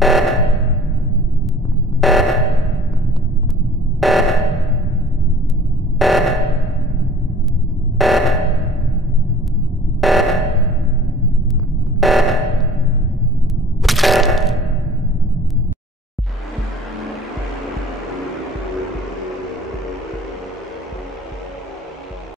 you